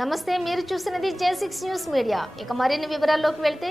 నమస్తే మీరు చూసినది జే సిక్స్ న్యూస్ మీడియా. ఇక మరిన్ని వివరాల్లోకి వెళ్తే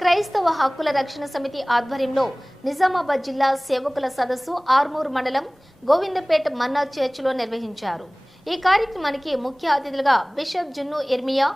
క్రైస్తవ హక్కుల రక్షణ సమితి ఆధ్వర్యంలో నిజామాబాద్ జిల్లా సేవకుల సదస్సు ఆర్మూర్ మండలం గోవిందపేట మన్నా చర్చిలో నిర్వహించారు. ఈ కార్యక్రమానికి ముఖ్య అతిథులుగా బిషప్ జున్ను ఎర్మియా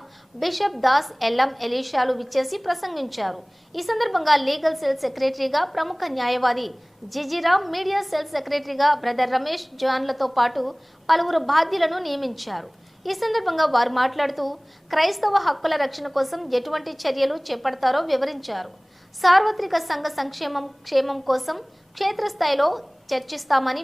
బిషప్ దాస్ ఎల్లం ఎలీషాలు విచ్చేసి ప్రసంగించారు. ఈ సందర్భంగా లీగల్ సెల్ సెక్రటరీగా ప్రముఖ న్యాయవాది జిజిరామ్ మీడియా సెల్ సెక్రటరీగా బ్రదర్ రమేష్ జాన్లతో పాటు పలువురు బాధ్యులను నియమించారు. ఈ సందర్భంగా వారు మాట్లాడుతూ క్రైస్తవ హక్కుల రక్షణ కోసం ఎటువంటి చర్యలు చేపడతారో వివరించారు. సార్వత్రిక సంఘ సంక్షేమం క్షేమం కోసం క్షేత్రస్థాయిలో చర్చిస్తామని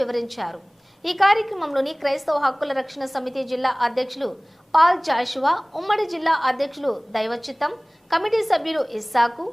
వివరించారు. ఈ కార్యక్రమంలోని క్రైస్తవ హక్కుల రక్షణ సమితి జిల్లా అధ్యక్షులు పాల్ జాషువా ఉమ్మడి జిల్లా అధ్యక్షులు దైవచిత్తం కమిటీ సభ్యులు ఇస్సాకు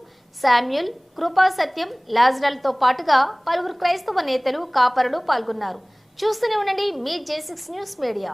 శామ్యుల్ కృపా సత్యం లాజరల్తో పాటుగా పలువురు క్రైస్తవ నేతలు కాపరులు పాల్గొన్నారు. చూస్తూనే ఉండండి మీ జే సిక్స్ న్యూస్ మీడియా.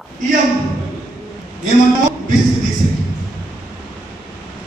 ఏమన్నాం బీసీసీ తీసేయి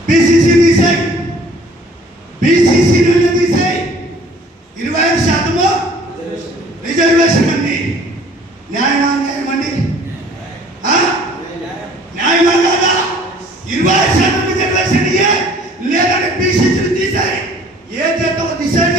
బీసీసీ తీసేయి బీసీసీ నుండి తీసేయి ఇరవై ఐదు శాతము రిజర్వేషన్ అండి. న్యాయమా న్యాయం అండి. ఆ? న్యాయమా కాదా ఇరవై ఐదు శాతం రిజర్వేషన్ ఇయ్యే. లేదంటే బీసీసీని తీసేయి ఏ చేత డిసైడ్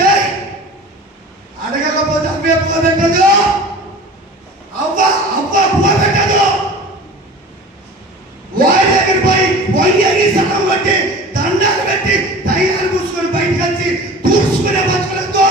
పోయి సగం కొట్టి దండాలు పెట్టి తయారు కూర్చుకొని బయటకు వచ్చి తూర్చుకునే బతుకులతో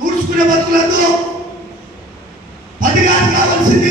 తూర్చుకునే బతుకులతో పదిగారు కావాల్సింది.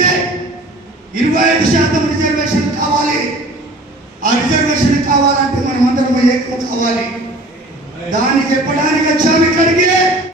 ఇరవై ఐదు శాతం రిజర్వేషన్ కావాలి. ఆ రిజర్వేషన్ కావాలంటే మనం అందరం ఏకం కావాలి. దాన్ని చెప్పడానికి వచ్చాము ఇక్కడికి.